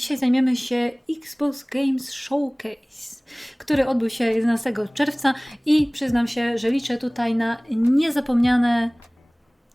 Dzisiaj zajmiemy się Xbox Games Showcase, który odbył się 11 czerwca i przyznam się, że liczę tutaj na niezapomniane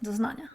doznania.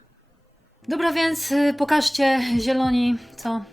Dobra, więc y, pokażcie zieloni, co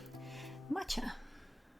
macie.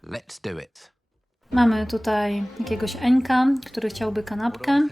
Let's do it. Mamy tutaj jakiegoś Eńka, który chciałby kanapkę.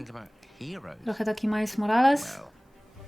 Trochę taki Miles Morales, Well,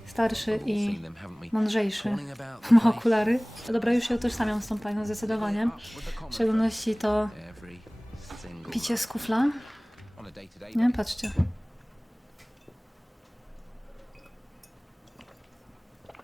starszy i mądrzejszy. Ma okulary. Dobra, już się utożsamiam z tą panią zdecydowanie. W szczególności to picie z kufla. Nie, patrzcie.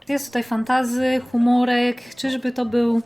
Jest tutaj fantazy, humorek. Czyżby to był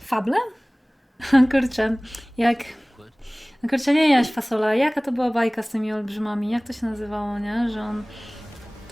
fable? Kurczę, jak... Kurczę, nie jaś fasola. Jaka to była bajka z tymi olbrzymami? Jak to się nazywało, nie? Że on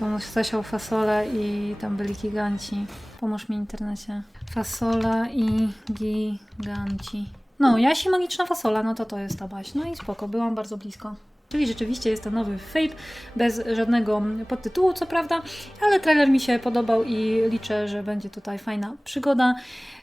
tą zasiał fasolę i tam byli giganci. Pomóż mi internecie. Fasola i giganci. No, Jasi magiczna fasola, no to to jest ta baś. No i spoko, byłam bardzo blisko. Czyli rzeczywiście jest to nowy Fate, bez żadnego podtytułu, co prawda, ale trailer mi się podobał i liczę, że będzie tutaj fajna przygoda.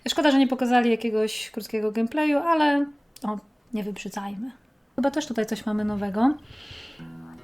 Szkoda, że nie pokazali jakiegoś krótkiego gameplayu, ale o, nie wybrzydzajmy. Chyba też tutaj coś mamy nowego.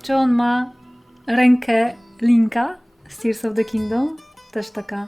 Czy on ma rękę Linka z Tears of the Kingdom? Też taka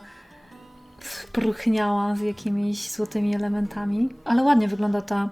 spruchniała z jakimiś złotymi elementami. Ale ładnie wygląda ta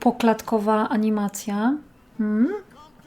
poklatkowa animacja. Hmm?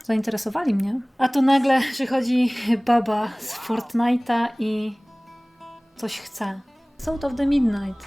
Zainteresowali mnie. A tu nagle przychodzi baba z Fortnite'a i coś chce. Sound of the Midnight.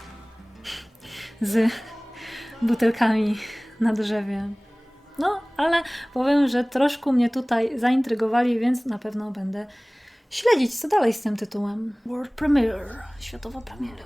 Z butelkami na drzewie. No, ale powiem, że troszkę mnie tutaj zaintrygowali, więc na pewno będę śledzić, co dalej z tym tytułem. World Premiere. Światowa premiera.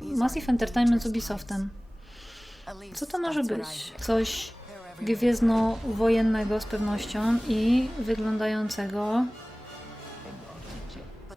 Massive Entertainment z Ubisoftem. Co to może być? Coś gwiezdnowojennego z pewnością i wyglądającego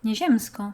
nieziemsko.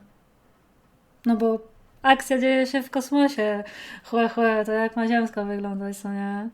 No bo akcja dzieje się w kosmosie. Chłe, chłe, to jak ma ziemsko wyglądać, co nie?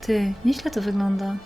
Ty, nieźle to wygląda.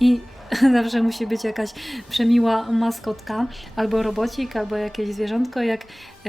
I zawsze musi być jakaś przemiła maskotka, albo robocik, albo jakieś zwierzątko, jak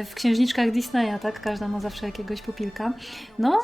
w księżniczkach Disneya, tak? Każda ma zawsze jakiegoś pupilka. No,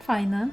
fajne.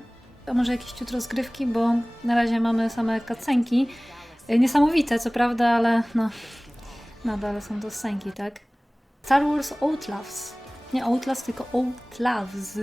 A może jakieś ciut rozgrywki, bo na razie mamy same kacenki. Niesamowite, co prawda, ale no, nadal są to scenki, tak? Star Wars Outlaws. Nie Outlast, tylko Outlaws.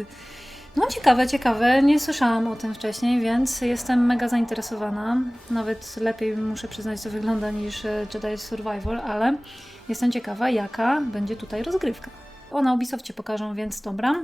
No ciekawe, ciekawe. Nie słyszałam o tym wcześniej, więc jestem mega zainteresowana. Nawet lepiej muszę przyznać, to wygląda niż e, Jedi Survivor, ale jestem ciekawa, jaka będzie tutaj rozgrywka. O, na Ubisoftie pokażą, więc dobra.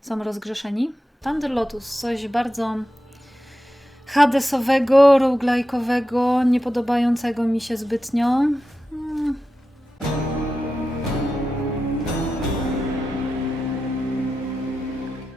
Są rozgrzeszeni. Thunder Lotus, coś bardzo hadesowego, roguelike'owego, nie podobającego mi się zbytnio. Hmm.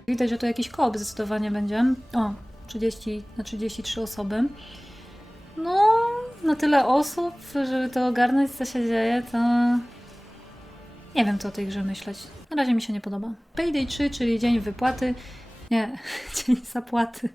Widać, że to jakiś koop zdecydowanie będzie. O, 30 na 33 osoby. No, na tyle osób, żeby to ogarnąć, co się dzieje, to nie wiem, co o tej grze myśleć. Na razie mi się nie podoba. Payday 3, czyli dzień wypłaty. Nie, dzień zapłaty.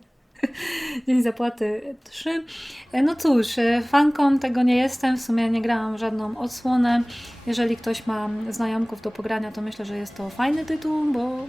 Dzień zapłaty 3. E, No cóż, e, fanką tego nie jestem, w sumie nie grałam żadną odsłonę. Jeżeli ktoś ma znajomków do pogrania, to myślę, że jest to fajny tytuł, bo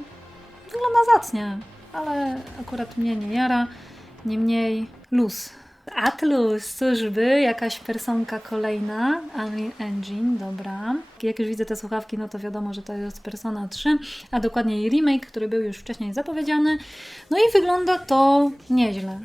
wygląda zacnie, ale akurat mnie nie jara. Niemniej luz. Atlus, cóżby, jakaś personka kolejna, Unreal Engine, dobra. Jak już widzę te słuchawki, no to wiadomo, że to jest Persona 3, a dokładnie remake, który był już wcześniej zapowiedziany. No i wygląda to nieźle.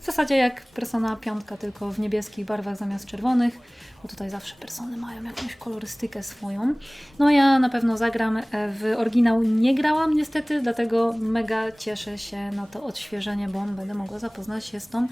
W zasadzie jak Persona 5, tylko w niebieskich barwach zamiast czerwonych, bo tutaj zawsze persony mają jakąś kolorystykę swoją. No ja na pewno zagram e, w oryginał nie grałam niestety, dlatego mega cieszę się na to odświeżenie, bo będę mogła zapoznać się z tą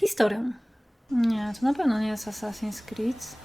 historią. Nie, to na pewno nie jest Assassin's Creed.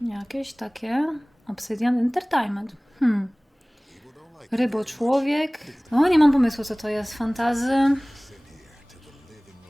Jakieś takie Obsidian Entertainment. Hmm. Ryboczłowiek. O, nie mam pomysłu, co to jest. Fantazy.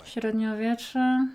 Średniowiecze.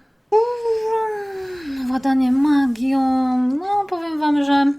Władanie magią. No, powiem wam, że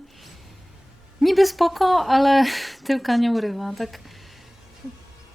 niby spoko, ale tyłka nie urywa. Tak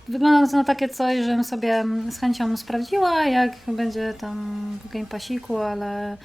wygląda to na takie coś, żebym sobie z chęcią sprawdziła, jak będzie tam w Game Passiku, ale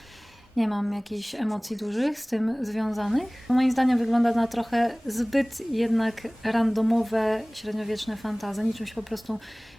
Nie mam jakichś emocji dużych z tym związanych. Moim zdaniem wygląda na trochę zbyt jednak randomowe, średniowieczne fantazy. Niczym się po prostu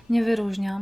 nie wyróżnia.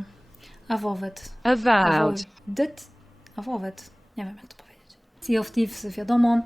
Awowet. Avowed. Dyt? Awowet. Nie wiem jak to powiedzieć. Sea of Thieves wiadomo.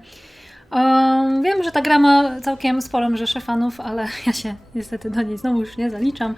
Um, wiem, że ta gra ma całkiem sporą rzeszę fanów, ale ja się niestety do niej znowu już nie zaliczam.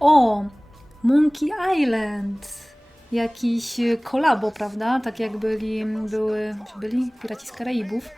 O! Monkey Island! Jakiś kolabo, prawda? Tak jak byli, były, byli Piraci z Karaibów.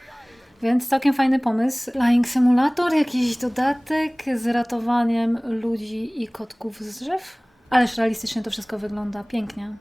Więc całkiem fajny pomysł. Flying Simulator, jakiś dodatek z ratowaniem ludzi i kotków z drzew. Ależ realistycznie to wszystko wygląda pięknie.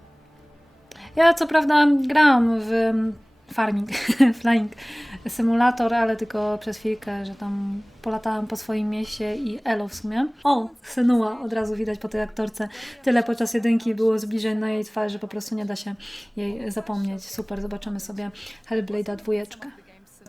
Ja co prawda grałam w Farming, Flying Simulator, ale tylko przez chwilkę, że tam polatałam po swoim mieście i elo w sumie. O, Senua, od razu widać po tej aktorce. Tyle podczas jedynki było zbliżeń na jej twarzy, że po prostu nie da się jej zapomnieć. Super, zobaczymy sobie Hellblade'a dwójeczkę.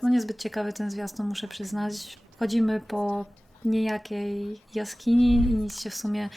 No niezbyt ciekawy ten zwiastun, muszę przyznać. Chodzimy po niejakiej jaskini i nic się w sumie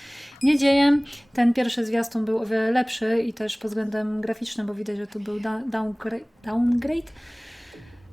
nie dzieje. Ten pierwszy zwiastun był o wiele lepszy i też pod względem graficznym, bo widać, że tu był downgrade, downgrade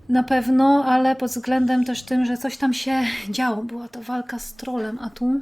na pewno, ale pod względem też tym, że coś tam się działo. Była to walka z trolem, a tu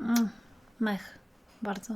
mm, mech bardzo.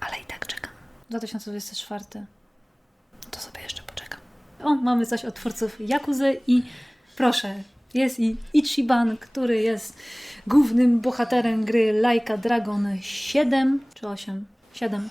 Ale i tak czekam. 2024. To sobie jeszcze poczekam. O, mamy coś od twórców Jakuzy i proszę, jest i Ichiban, który jest głównym bohaterem gry Laika Dragon 7 czy 8? 7.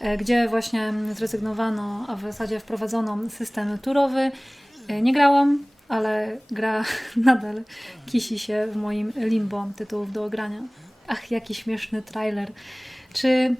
e, Gdzie właśnie zrezygnowano, a w zasadzie wprowadzono system turowy. E, Nie grałam, ale gra nadal kisi się w moim limbo tytułów do ogrania. Ach, jaki śmieszny trailer. Czy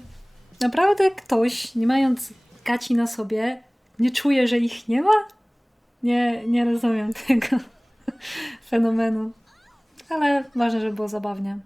naprawdę ktoś, nie mając gaci na sobie, nie czuje, że ich nie ma? Nie, nie rozumiem tego fenomenu. Ale ważne, żeby było zabawnie.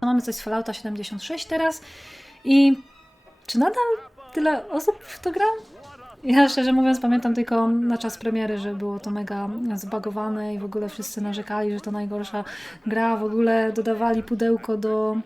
No, Mamy coś z Fallouta 76 teraz i czy nadal tyle osób w to gra? Ja szczerze mówiąc pamiętam tylko na czas premiery, że było to mega zbagowane i w ogóle wszyscy narzekali, że to najgorsza gra. W ogóle dodawali pudełko do,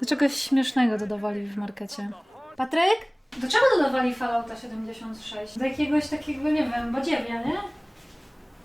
do czegoś śmiesznego dodawali w markecie. Patryk? Do czego dodawali Fallouta 76? Do jakiegoś takiego, nie wiem, badziewia, nie?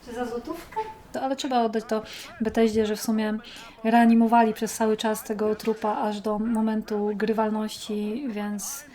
Czy za złotówkę? To, ale trzeba oddać to Bethesdzie, że w sumie reanimowali przez cały czas tego trupa aż do momentu grywalności, więc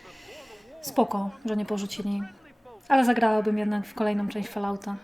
spoko, że nie porzucili. Ale zagrałabym jednak w kolejną część Fallouta.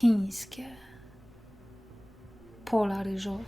Chińskie. Pola ryżowe.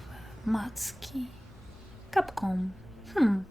Macki. Capcom. Hmm.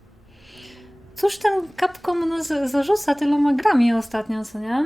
Cóż ten Capcom nas zarzuca tyloma grami ostatnio, co nie?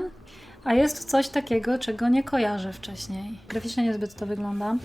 A jest coś takiego, czego nie kojarzę wcześniej. Graficznie niezbyt to wygląda.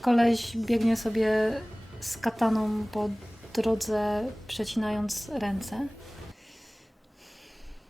Koleś biegnie sobie z kataną po drodze, przecinając ręce.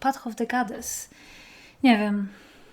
Path of the Goddess. Nie wiem,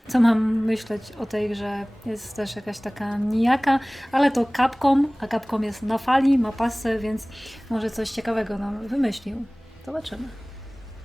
co mam myśleć o tej grze. Jest też jakaś taka nijaka, ale to Capcom, a Capcom jest na fali, ma pasę, więc może coś ciekawego nam wymyślił. Zobaczymy.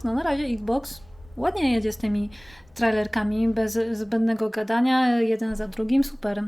No na razie Xbox ładnie jedzie z tymi trailerkami, bez zbędnego gadania, jeden za drugim, super.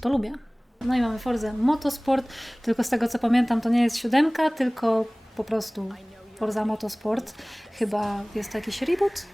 To lubię. No i mamy Forza Motorsport, tylko z tego co pamiętam to nie jest siódemka, tylko po prostu Forza Motorsport. Chyba jest to jakiś reboot?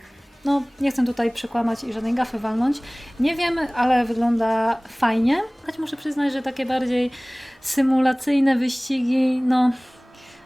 No, nie chcę tutaj przekłamać i żadnej gafy walnąć. Nie wiem, ale wygląda fajnie. Choć muszę przyznać, że takie bardziej symulacyjne wyścigi, no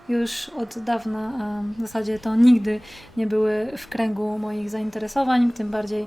już od dawna, w zasadzie to nigdy nie były w kręgu moich zainteresowań, tym bardziej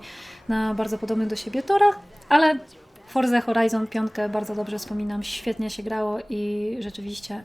na bardzo podobnych do siebie torach, ale Forza Horizon 5 bardzo dobrze wspominam, świetnie się grało i rzeczywiście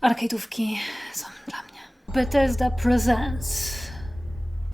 arcade'ówki są dla mnie. Bethesda Presents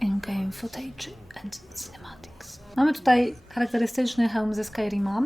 in-game footage and cinematics. Mamy tutaj charakterystyczny hełm ze Skyrima.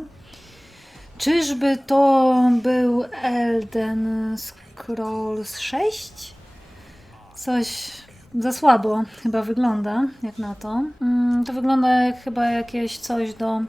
Czyżby to był Elden Scrolls 6? Coś za słabo chyba wygląda, jak na to. Mm, to wygląda jak chyba jakieś coś do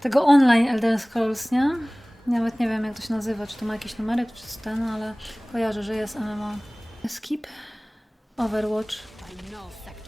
tego online Elden Scrolls, nie? Nawet nie wiem jak to się nazywa, czy to ma jakiś numerek, czy ten, ale kojarzę, że jest MMO. Skip? Overwatch.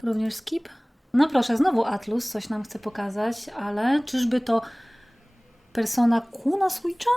Również skip? No proszę, znowu Atlus coś nam chce pokazać, ale czyżby to Persona Q na Switcha?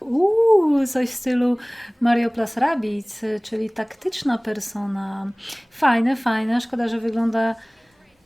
Uuu, coś w stylu Mario Plus Rabbids, czyli taktyczna persona. Fajne, fajne. Szkoda, że wygląda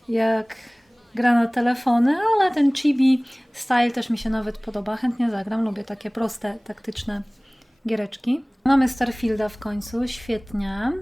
jak gra na telefony, ale ten chibi style też mi się nawet podoba. Chętnie zagram, lubię takie proste, taktyczne giereczki. Mamy Starfielda w końcu, świetnie.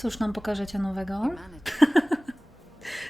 Cóż nam pokażecie nowego?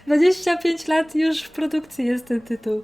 25 lat już w produkcji jest ten tytuł,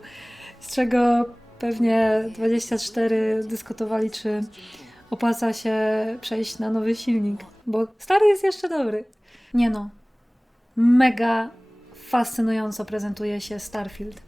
z czego pewnie 24 dyskutowali, czy opłaca się przejść na nowy silnik, bo stary jest jeszcze dobry. Nie no, mega fascynująco prezentuje się Starfield.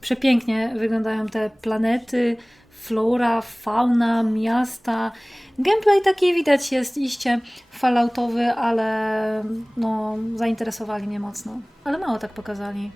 Przepięknie wyglądają te planety, flora, fauna, miasta. Gameplay taki widać jest iście falloutowy, ale no, zainteresowali mnie mocno. Ale mało tak pokazali.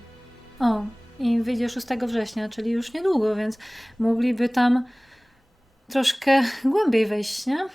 O, i wyjdzie 6 września, czyli już niedługo, więc mogliby tam troszkę głębiej wejść, nie?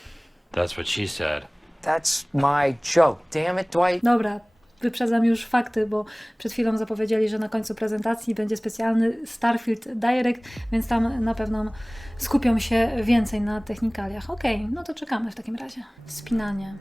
That's what she said. That's my joke. Damn it, Dwight. Dobra, wyprzedzam już fakty, bo przed chwilą zapowiedzieli, że na końcu prezentacji będzie specjalny Starfield Direct, więc tam na pewno skupią się więcej na technikaliach. Okej, no to czekamy w takim razie. Wspinanie.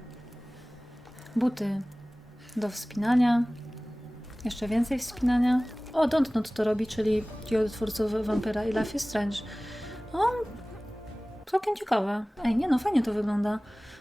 Buty do wspinania. Jeszcze więcej wspinania. O, Dontnod to robi, czyli ci od twórców Vampira i Life is Strange. O, całkiem ciekawe. Ej, nie no, fajnie to wygląda.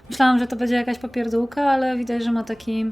Myślałam, że to będzie jakaś popierdółka, ale widać, że ma taki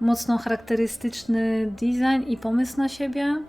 mocno charakterystyczny design i pomysł na siebie.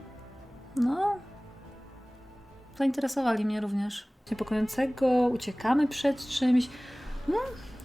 No, zainteresowali mnie również. Niepokojącego, uciekamy przed czymś. No,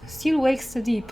Still Wakes the Deep.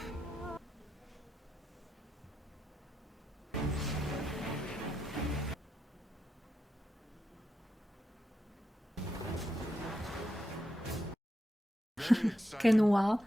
Kenua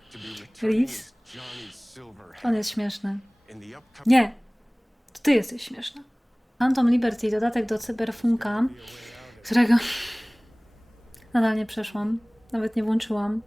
Reeves. On jest śmieszny. Nie, to ty jesteś śmieszna. Phantom Liberty, dodatek do Cyberfunka, którego nadal nie przeszłam, nawet nie włączyłam.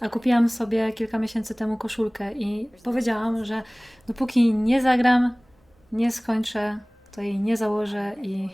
A kupiłam sobie kilka miesięcy temu koszulkę i powiedziałam, że dopóki nie zagram, nie skończę, to jej nie założę i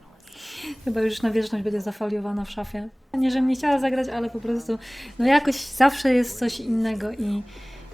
chyba już na wieczność będzie zafoliowana w szafie. Nie, żebym nie chciała zagrać, ale po prostu no jakoś zawsze jest coś innego i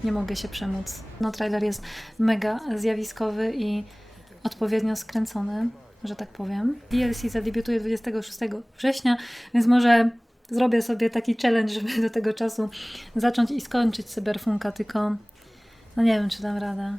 nie mogę się przemóc. No trailer jest mega zjawiskowy i odpowiednio skręcony, że tak powiem. DLC zadebiutuje 26 września, więc może zrobię sobie taki challenge, żeby do tego czasu zacząć i skończyć Cyberfunka, tylko no nie wiem, czy dam radę.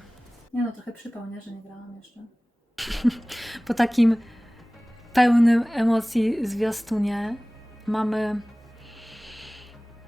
Nie no, trochę przypał, nie, że nie grałam jeszcze. po takim pełnym emocji zwiastunie mamy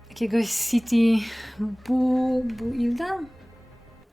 jakiegoś City bu, Builda?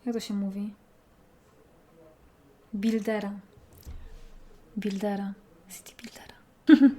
Jak to się mówi? Buildera. Buildera. City Buildera.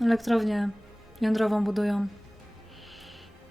Elektrownię jądrową budują.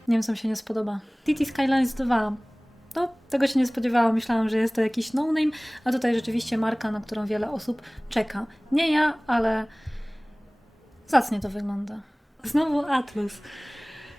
Niemcom się nie spodoba. City Skylines 2. No, tego się nie spodziewałam. Myślałam, że jest to jakiś no-name, a tutaj rzeczywiście marka, na którą wiele osób czeka. Nie ja, ale zacnie to wygląda. Znowu Atlus.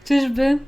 Czyżby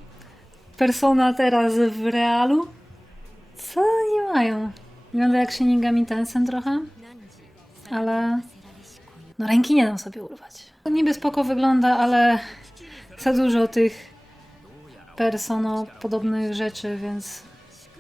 persona teraz w realu? Co oni mają? Wygląda jak Shinigami Tensem trochę, ale no ręki nie dam sobie urwać. To niby spoko wygląda, ale za dużo tych persono podobnych rzeczy, więc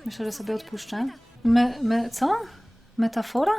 myślę, że sobie odpuszczę. Me, me, co? Metafora?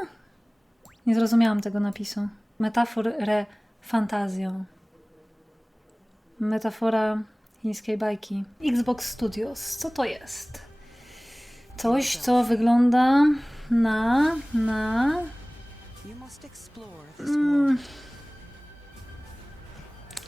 Nie zrozumiałam tego napisu. Metafor re fantazją. Metafora chińskiej bajki. Xbox Studios. Co to jest? Coś, co wygląda na. na. Mm,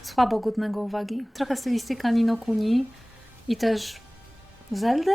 słabo godnego uwagi. Trochę stylistyka Nino Kuni i też Zeldy,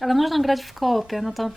ale można grać w koopie, no to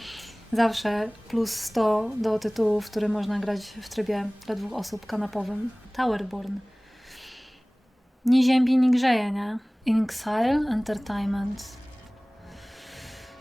zawsze plus 100 do tytułu, w którym można grać w trybie dla dwóch osób kanapowym. Towerborn. Nie ziębi, nie grzeje, nie? Inxile Entertainment.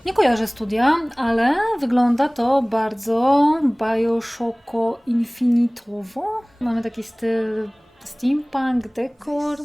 Nie kojarzę studia, ale wygląda to bardzo Bioshocko Infinitowo. Mamy taki styl steampunk, dekor.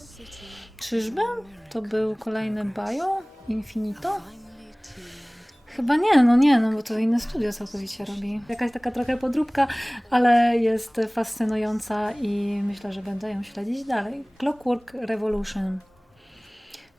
Czyżby? To był kolejny Bio? Infinito? Chyba nie, no nie, no bo to inne studio całkowicie robi. Jakaś taka trochę podróbka, ale jest fascynująca i myślę, że będę ją śledzić dalej. Clockwork Revolution.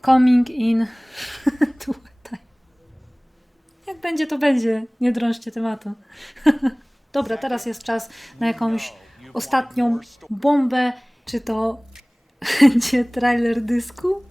Coming in tutaj. Jak będzie, to będzie. Nie drążcie tematu. Dobra, teraz jest czas na jakąś ostatnią bombę. Czy to będzie trailer dysku?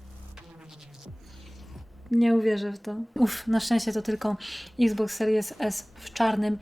Nie uwierzę w to. Uff, na szczęście to tylko Xbox Series S w czarnym,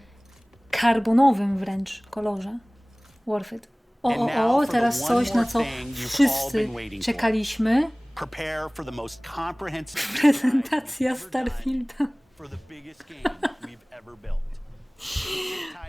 karbonowym wręcz kolorze. Worth it. O, o, o, teraz coś, na co wszyscy czekaliśmy. Prezentacja Starfielda.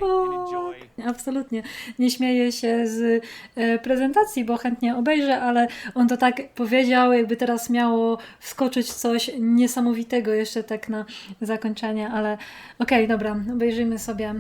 Enjoy Absolutnie. Nie śmieję się z e, prezentacji, bo chętnie obejrzę, ale on to tak powiedział, jakby teraz miało wskoczyć coś niesamowitego jeszcze tak na zakończenie, ale okej, dobra, obejrzyjmy sobie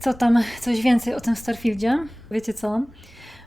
co tam, coś więcej o tym Starfieldzie. Wiecie co?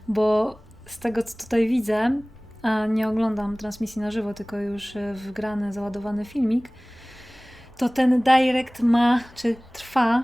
Bo z tego, co tutaj widzę, a nie oglądam transmisji na żywo, tylko już e, wgrany, załadowany filmik, to ten direct ma, czy trwa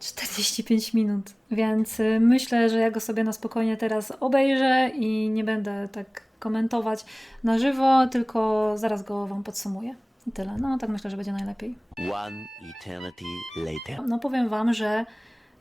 45 minut, więc y, myślę, że ja go sobie na spokojnie teraz obejrzę i nie będę tak komentować na żywo, tylko zaraz go Wam podsumuję. I tyle. No, tak myślę, że będzie najlepiej. One eternity later. No, powiem Wam, że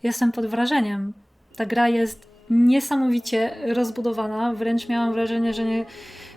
jestem pod wrażeniem. Ta gra jest niesamowicie rozbudowana, wręcz miałam wrażenie, że nie,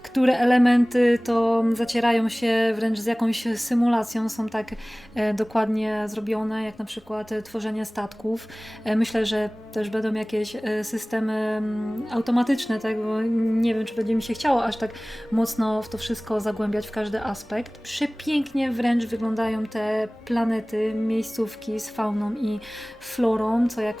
które elementy to zacierają się wręcz z jakąś symulacją, są tak e, dokładnie zrobione, jak na przykład tworzenie statków. E, myślę, że też będą jakieś e, systemy mm, automatyczne, tak, bo nie wiem, czy będzie mi się chciało aż tak mocno w to wszystko zagłębiać w każdy aspekt. Przepięknie wręcz wyglądają te planety, miejscówki z fauną i florą, co jak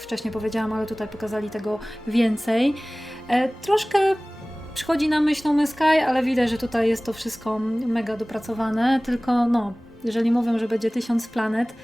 wcześniej powiedziałam, ale tutaj pokazali tego więcej. Troszkę przychodzi na myśl No Man's Sky, ale widać, że tutaj jest to wszystko mega dopracowane, tylko no, jeżeli mówią, że będzie tysiąc planet,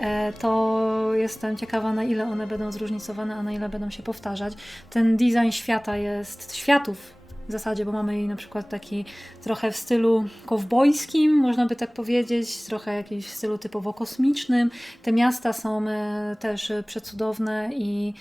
e, to jestem ciekawa, na ile one będą zróżnicowane, a na ile będą się powtarzać. Ten design świata jest, światów w zasadzie, bo mamy i na przykład taki trochę w stylu kowbojskim, można by tak powiedzieć, trochę jakiś w stylu typowo kosmicznym. Te miasta są e, też e, przecudowne i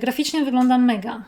graficznie wygląda mega.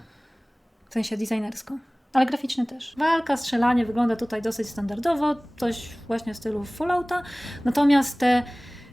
W sensie designersko. Ale graficznie też. Walka, strzelanie wygląda tutaj dosyć standardowo, coś właśnie w stylu Fallouta. Natomiast te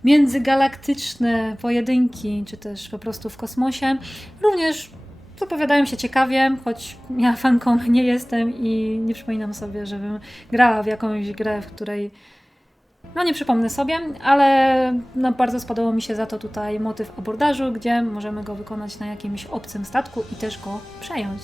międzygalaktyczne pojedynki, czy też po prostu w kosmosie, również zapowiadają się ciekawie, choć ja fanką nie jestem i nie przypominam sobie, żebym grała w jakąś grę, w której no nie przypomnę sobie, ale no, bardzo spodobał mi się za to tutaj motyw abordażu, gdzie możemy go wykonać na jakimś obcym statku i też go przejąć.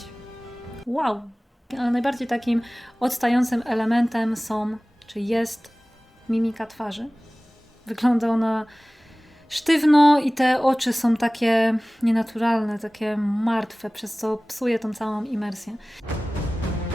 Wow! Ale najbardziej takim odstającym elementem są, czy jest mimika twarzy. Wygląda ona sztywno i te oczy są takie nienaturalne, takie martwe, przez co psuje tą całą imersję.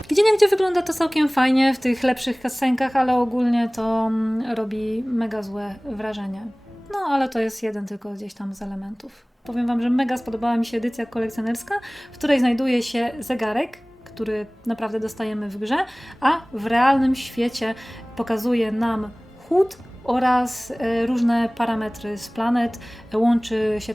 Gdzie niegdzie wygląda to całkiem fajnie w tych lepszych kasenkach, ale ogólnie to mm, robi mega złe wrażenie. No, ale to jest jeden tylko gdzieś tam z elementów. Powiem Wam, że mega spodobała mi się edycja kolekcjonerska, w której znajduje się zegarek, który naprawdę dostajemy w grze, a w realnym świecie pokazuje nam chód oraz e, różne parametry z planet. Łączy się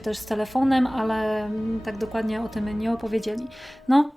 też z telefonem, ale mm, tak dokładnie o tym nie opowiedzieli. No,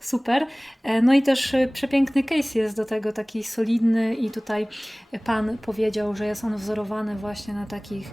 super. E, No i też e, przepiękny case jest do tego, taki solidny i tutaj pan powiedział, że jest on wzorowany właśnie na takich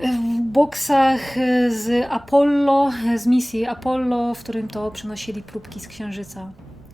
e, boksach z Apollo, z misji Apollo, w którym to przynosili próbki z Księżyca.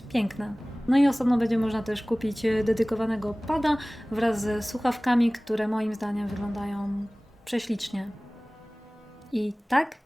Piękne. No i osobno będzie można też kupić dedykowanego pada wraz ze słuchawkami, które moim zdaniem wyglądają prześlicznie. I tak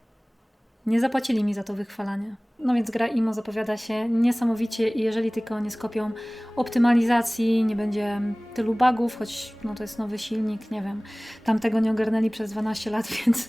nie zapłacili mi za to wychwalanie. No więc gra IMO zapowiada się niesamowicie i jeżeli tylko nie skopią optymalizacji, nie będzie tylu bugów, choć no to jest nowy silnik, nie wiem, tamtego nie ogarnęli przez 12 lat, więc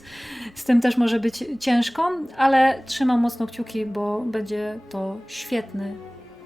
z tym też może być ciężko, ale trzymam mocno kciuki, bo będzie to świetny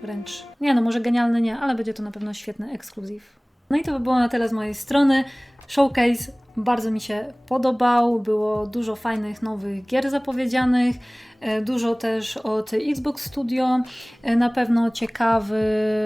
wręcz, nie no może genialny nie, ale będzie to na pewno świetny ekskluzyw. No i to by było na tyle z mojej strony. Showcase bardzo mi się podobał, było dużo fajnych nowych gier zapowiedzianych, e, dużo też od Xbox Studio. E, Na pewno ciekawy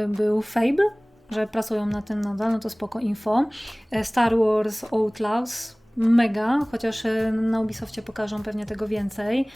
był Fable, że pracują na tym nadal, no to spoko info. E, Star Wars Outlaws, mega, chociaż na Ubisoftie pokażą pewnie tego więcej.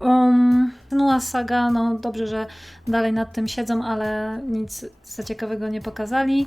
Um, no Saga, no dobrze, że dalej nad tym siedzą, ale nic za ciekawego nie pokazali.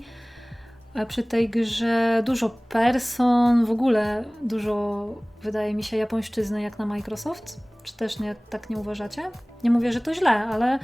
Przy tej grze dużo person, w ogóle dużo, wydaje mi się, japońszczyzny jak na Microsoft. Czy też nie, tak nie uważacie? Nie mówię, że to źle, ale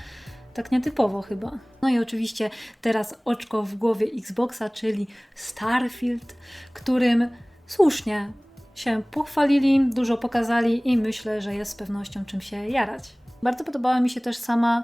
tak nietypowo chyba. No i oczywiście teraz oczko w głowie Xboxa, czyli Starfield, którym słusznie się pochwalili, dużo pokazali i myślę, że jest z pewnością czym się jarać. Bardzo podobała mi się też sama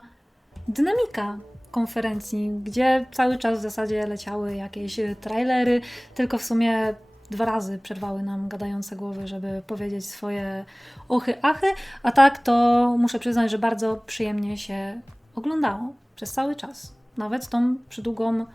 dynamika konferencji, gdzie cały czas w zasadzie leciały jakieś trailery, tylko w sumie dwa razy przerwały nam gadające głowy, żeby powiedzieć swoje ochy, achy, a tak to muszę przyznać, że bardzo przyjemnie się oglądało przez cały czas. Nawet tą przydługą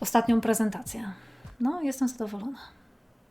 ostatnią prezentację. No, jestem zadowolona.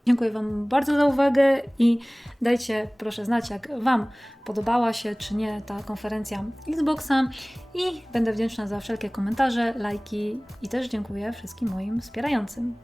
Dziękuję Wam bardzo za uwagę i dajcie proszę znać, jak Wam podobała się czy nie ta konferencja Xboxa i będę wdzięczna za wszelkie komentarze, lajki i też dziękuję wszystkim moim wspierającym.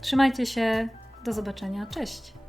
Trzymajcie się, do zobaczenia, cześć!